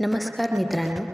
नमस्कार मित्रांनो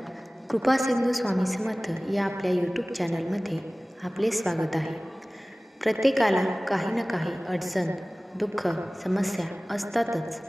कृपा सिंधू स्वामी समर्थ या आपल्या यूट्यूब चॅनलमध्ये आपले स्वागत आहे. प्रत्येकाला काही ना काही अडचण दुःख समस्या असतातच.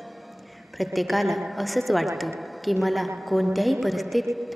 प्रत्येकाला असंच वाटतं की मला कोणत्याही परिस्थितीत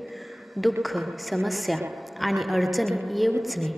दुःख समस्या आणि अडचणी येऊच नाही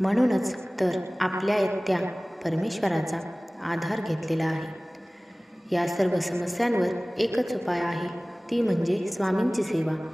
म्हणूनच तर आपल्या त्या परमेश्वराचा आधार घेतलेला आहे. या सर्व समस्यांवर एकच उपाय आहे ती म्हणजे स्वामींची सेवा.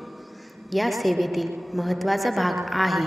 या सेवेतील महत्त्वाचा भाग आहे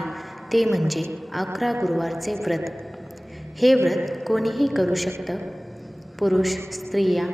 ते म्हणजे अकरा गुरुवारचे व्रत. हे व्रत कोणीही करू शकतं. पुरुष स्त्रिया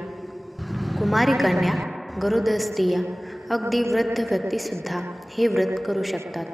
कुमारी कन्या गरोदर स्त्रिया अगदी वृद्ध व्यक्तीसुद्धा हे व्रत करू शकतात.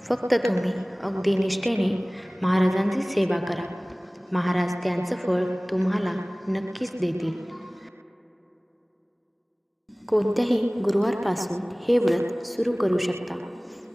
फक्त तुम्ही अगदी निष्ठेने महाराजांची सेवा करा. महाराज त्यांचं फळ तुम्हाला नक्कीच देतील. कोणत्याही गुरुवारपासून हे व्रत सुरू करू शकता.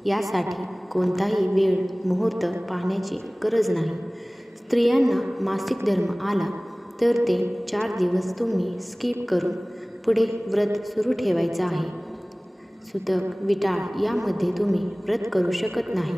यासाठी कोणताही वेळ मुहूर्त पाहण्याची गरज नाही. स्त्रियांना मासिक धर्म आला तर ते चार दिवस तुम्ही स्किप करून पुढे व्रत सुरू ठेवायचं आहे. सुतक विटाळ यामध्ये तुम्ही व्रत करू शकत नाही.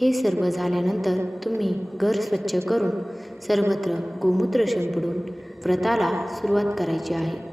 हे सर्व झाल्यानंतर तुम्ही घर स्वच्छ करून सर्वत्र गोमूत्र शिंपडून व्रताला सुरुवात करायची आहे.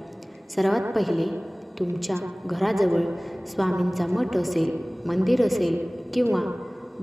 सर्वात पहिले तुमच्या घराजवळ स्वामींचा मठ असेल मंदिर असेल किंवा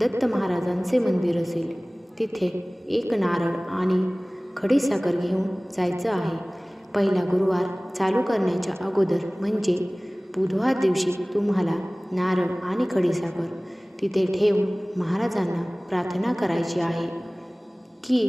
दत्त महाराजांचे मंदिर असेल तिथे एक नारळ आणि खडीसाखर घेऊन जायचं आहे. पहिला गुरुवार चालू करण्याच्या अगोदर म्हणजे बुधवार दिवशी तुम्हाला नारळ आणि खडीसाखर तिथे ठेवून महाराजांना प्रार्थना करायची आहे की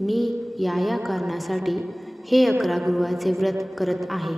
मी या या कारणासाठी हे अकरा गुरुवारचे व्रत करत आहे.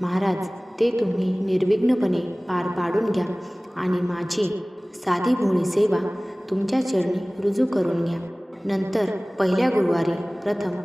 महाराज ते तुम्ही निर्विघ्नपणे पार पाडून घ्या आणि माझी साधी भोळी सेवा तुमच्या चरणी रुजू करून घ्या. नंतर पहिल्या गुरुवारी प्रथम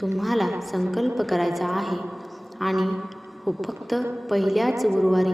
तुम्हाला संकल्प करायचा आहे आणि हो फक्त पहिल्याच गुरुवारी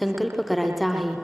संकल्प करायचा आहे.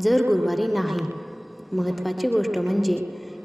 जर गुरुवारी नाही महत्त्वाची गोष्ट म्हणजे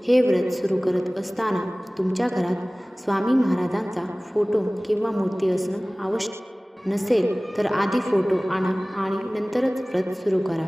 हे व्रत सुरू करत असताना तुमच्या घरात स्वामी महाराजांचा फोटो किंवा मूर्ती असणं आवश्यक नसेल तर आधी फोटो आणा आणि नंतरच व्रत सुरू करा.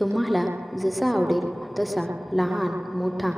तुम्हाला जसा आवडेल तसा लहान मोठा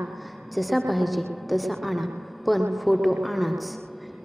जसा पाहिजे तसा आणा पण फोटो आणाच.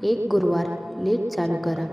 एक गुरुवार लेट चालू करा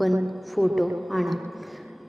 पण फोटो आणा.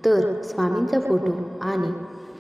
तर स्वामींचा फोटो आणि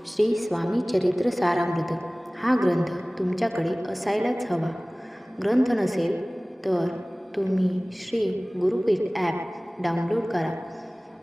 श्री स्वामी चरित्र सारामृत हा ग्रंथ तुमच्याकडे असायलाच हवा. ग्रंथ नसेल तर तुम्ही श्री गुरुपीठ ॲप डाउनलोड करा.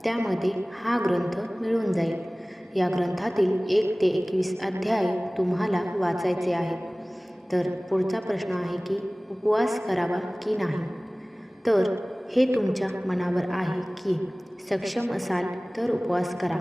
त्यामध्ये हा ग्रंथ मिळून जाईल. या ग्रंथातील एक ते एकवीस अध्याय तुम्हाला वाचायचे आहेत. तर पुढचा प्रश्न आहे की उपवास करावा की नाही? तर हे तुमच्या मनावर आहे की सक्षम असाल तर उपवास करा.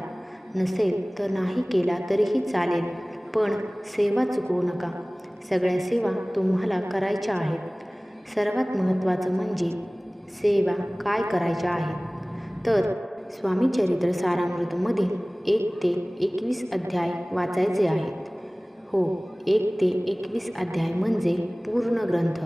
नसेल तर नाही केला तरीही चालेल पण सेवा चुकवू नका. सगळ्या सेवा तुम्हाला करायच्या आहेत. सर्वात महत्त्वाचं म्हणजे सेवा काय करायच्या आहेत? तर स्वामी चरित्र सारामृतमधील एक ते एकवीस अध्याय वाचायचे आहेत. हो एक ते एकवीस अध्याय म्हणजे पूर्ण ग्रंथ.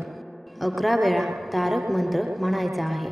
अकरा वेळा तारक मंत्र म्हणायचा आहे.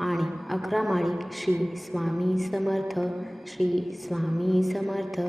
आणि अकरा माळी श्री स्वामी समर्थ श्री स्वामी समर्थ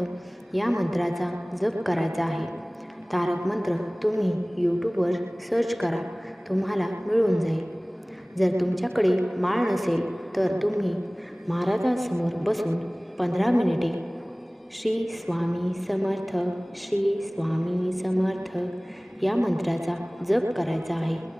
या मंत्राचा जप करायचा आहे. तारक मंत्र तुम्ही यूट्यूबवर सर्च करा. तुम्हाला मिळून जाईल. जर तुमच्याकडे माळ नसेल तर तुम्ही महाराजांसमोर बसून पंधरा मिनिटे श्री स्वामी समर्थ श्री स्वामी समर्थ या मंत्राचा जप करायचा आहे.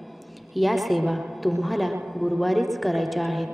या सेवा तुम्हाला गुरुवारीच करायच्या आहेत.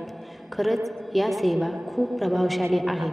खरंच या सेवा खूप प्रभावशाली आहेत.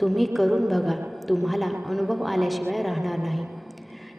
तुम्ही करून बघा तुम्हाला अनुभव आल्याशिवाय राहणार नाही.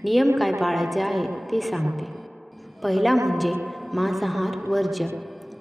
नियम काय पाळायचे आहे ते सांगते. पहिला म्हणजे मांसाहार वर्ज्य.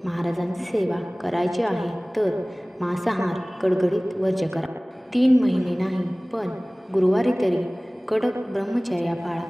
महाराजांची सेवा करायची आहे तर मांसाहार कडकडीत वर्ज करा. तीन महिने नाही पण गुरुवारी तरी कडक ब्रह्मचर्या पाळा.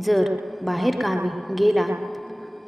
जर बाहेर गावी गेला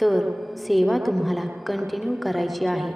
तर सेवा तुम्हाला कंटिन्यू करायची आहे.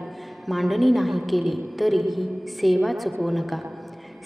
मांडणी नाही केली तरीही सेवा चुकवू नका.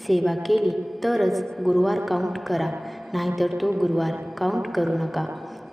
सेवा केली तरच गुरुवार काउंट करा. नाहीतर तो गुरुवार काउंट करू नका.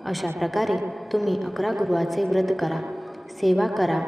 अशा प्रकारे तुम्ही अकरा गुरुवारचे व्रत करा. सेवा करा.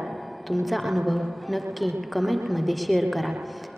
तुमचा अनुभव नक्की कमेंटमध्ये शेअर करा.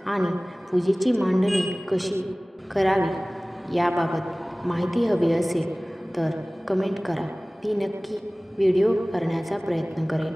आणि पूजेची मांडणी कशी करावी याबाबत माहिती हवी असेल तर कमेंट करा. ती नक्की व्हिडिओ करण्याचा प्रयत्न करेन.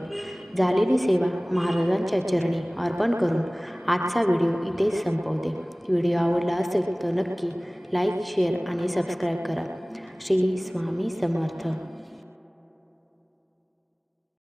झालेली सेवा महाराजांच्या चरणी अर्पण करून आजचा व्हिडिओ इथेच संपवते. व्हिडिओ आवडला असेल तर नक्की लाईक शेअर आणि सबस्क्राईब करा. श्री स्वामी समर्थ.